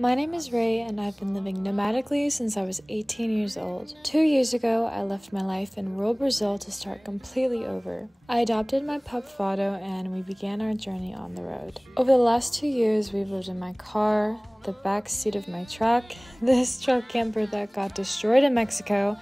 My name is Ray, and I've been living nomadically since I was 18 years old. Two years ago, I left my life in rural Brazil to start completely over. I adopted my pup Fado, and we began our journey on the road. Over the last two years, we've lived in my car, the back seat of my truck, this truck camper that got destroyed in Mexico,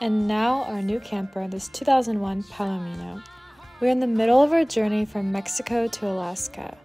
and now our new camper, this 2001 Palomino. We're in the middle of our journey from Mexico to Alaska.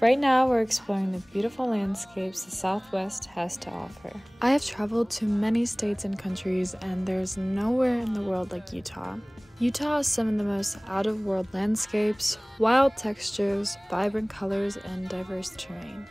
Right now, we're exploring the beautiful landscapes the Southwest has to offer. I have traveled to many states and countries, and there's nowhere in the world like Utah. Utah has some of the most out of world landscapes, wild textures, vibrant colors, and diverse terrain.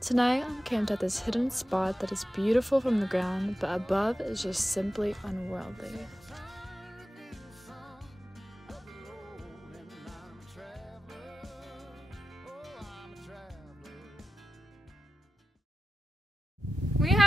Tonight, I'm camped at this hidden spot that is beautiful from the ground, but above is just simply unworldly.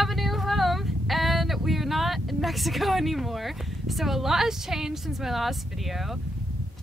We have a new home and we're not in Mexico anymore. So a lot has changed since my last video.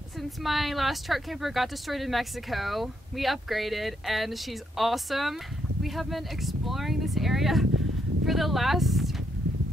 Since my last truck camper got destroyed in Mexico, we upgraded and she's awesome. We have been exploring this area for the last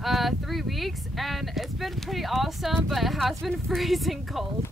uh, three weeks and it's been pretty awesome, but it has been freezing cold.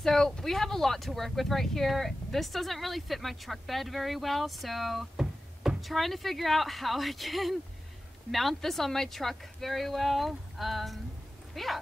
So we have a lot to work with right here. This doesn't really fit my truck bed very well, so trying to figure out how I can mount this on my truck very well. Um, but yeah,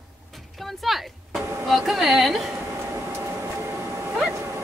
come inside. Welcome in. Come on.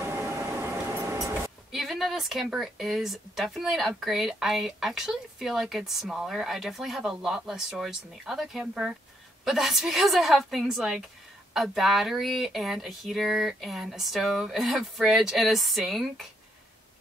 Even though this camper is definitely an upgrade, I actually feel like it's smaller. I definitely have a lot less storage than the other camper, but that's because I have things like a battery and a heater and a stove and a fridge and a sink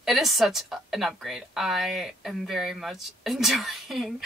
it is such an upgrade. I am very much enjoying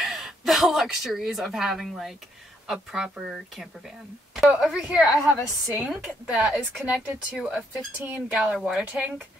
the luxuries of having like a proper camper van. So over here I have a sink that is connected to a 15 gallon water tank,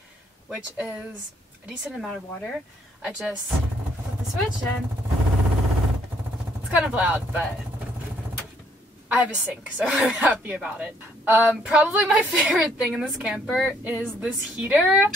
which is a decent amount of water. I just flip the switch and it's kind of loud, but I have a sink, so I'm happy about it. Um, probably my favorite thing in this camper is this heater.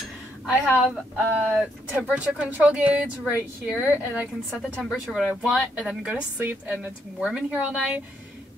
I have a temperature control gauge right here and I can set the temperature what I want and then go to sleep and it's warm in here all night.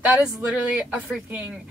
That is literally a freaking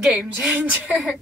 game changer.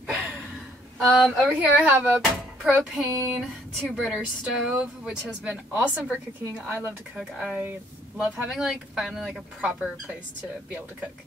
um, over here I have a propane two burner stove which has been awesome for cooking. I love to cook. I love having like finally like a proper place to be able to cook.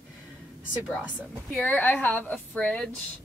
Super awesome. Here I have a fridge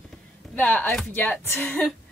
that I've yet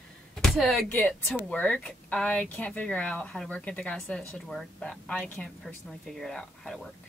to get to work. I can't figure out how to work it. The guy said it should work, but I can't personally figure it out how to work.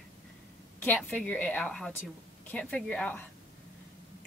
Can't figure it out how to can't figure out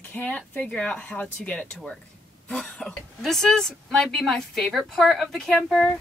can't figure out how to get it to work. Whoa. This is might be my favorite part of the camper.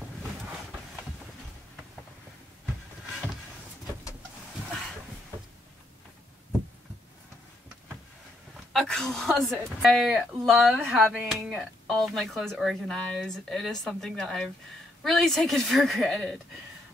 Closet. I love having all of my clothes organized. It is something that I've really taken for granted.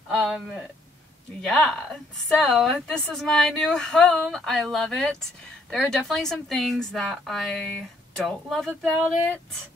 Um, yeah, so this is my new home. I love it. There are definitely some things that I don't love about it,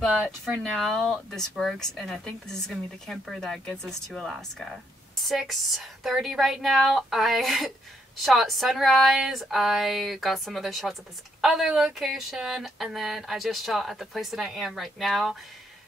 but for now, this works, and I think this is gonna be the camper that gets us to Alaska. 6.30 right now. I shot sunrise. I got some other shots at this other location and then I just shot at the place that I am right now.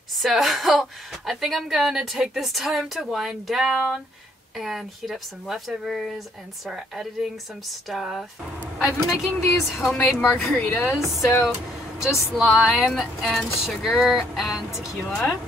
So I think I'm going to take this time to wind down and heat up some leftovers and start editing some stuff. I've been making these homemade margaritas, so just lime and sugar and tequila.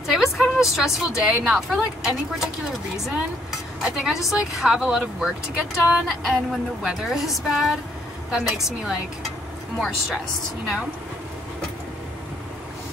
Today was kind of a stressful day, not for like any particular reason. I think I just like have a lot of work to get done and when the weather is bad, that makes me like more stressed, you know?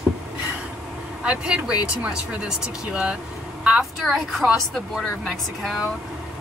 I paid way too much for this tequila after I crossed the border of Mexico.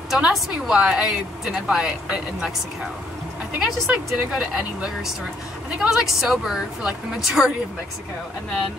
Don't ask me why I didn't buy it in Mexico. I think I just like didn't go to any liquor store. I think I was like sober for like the majority of Mexico and then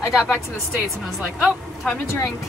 I got back to the States and was like, oh, time to drink.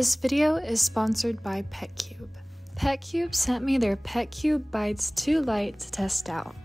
This video is sponsored by PetCube. PetCube sent me their PetCube Bites 2 Lite to test out.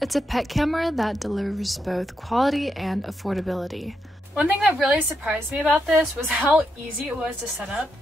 It's a pet camera that delivers both quality and affordability. One thing that really surprised me about this was how easy it was to set up.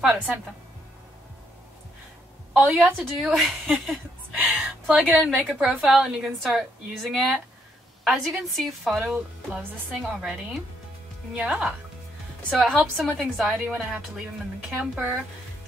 All you have to do is plug it in, make a profile, and you can start using it. As you can see, Fado loves this thing already. Yeah. So it helps him with anxiety when I have to leave him in the camper.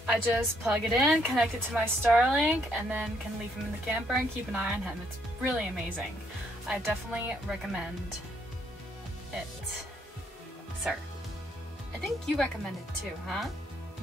I just plug it in, connect it to my Starlink, and then can leave him in the camper and keep an eye on him. It's really amazing. I definitely recommend it. Sir. I think you recommend it too, huh?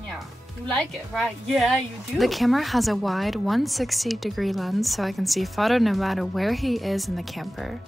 Yeah. You like it, right? Yeah, you do. The camera has a wide 160 degree lens so I can see Fado no matter where he is in the camper.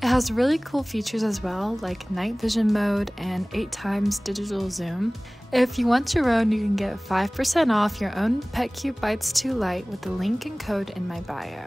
It has really cool features as well, like night vision mode and 8 times digital zoom. If you want your own, you can get 5% off your own PetCube Bites 2 Lite with the link and code in my bio.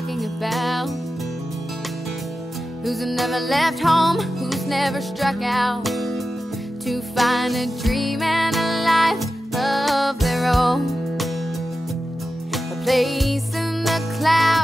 Talking about? Who's never left home? Who's never struck out to find a dream and a life of their own? A place in the clouds,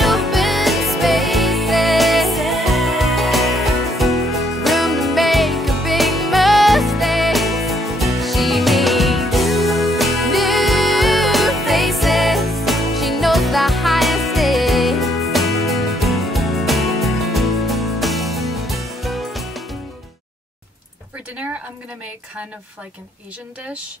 gonna make kind of like an Asian dish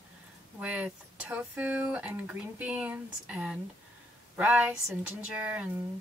with tofu and green beans and rice and ginger and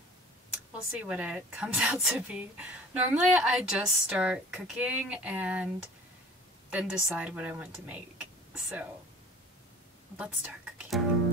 we'll see what it comes out to be. Normally, I just start cooking and then decide what I want to make. So, let's start cooking.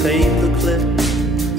There's a paper clip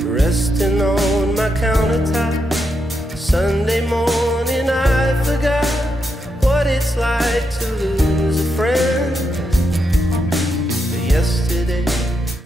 resting on my countertop. Sunday morning, I forgot what it's like to lose a friend. But Yesterday,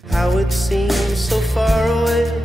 how it seems so far away,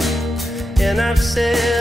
and I've said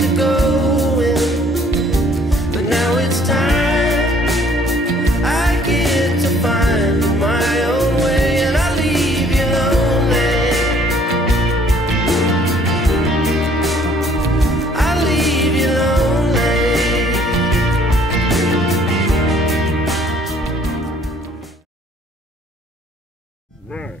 Roar.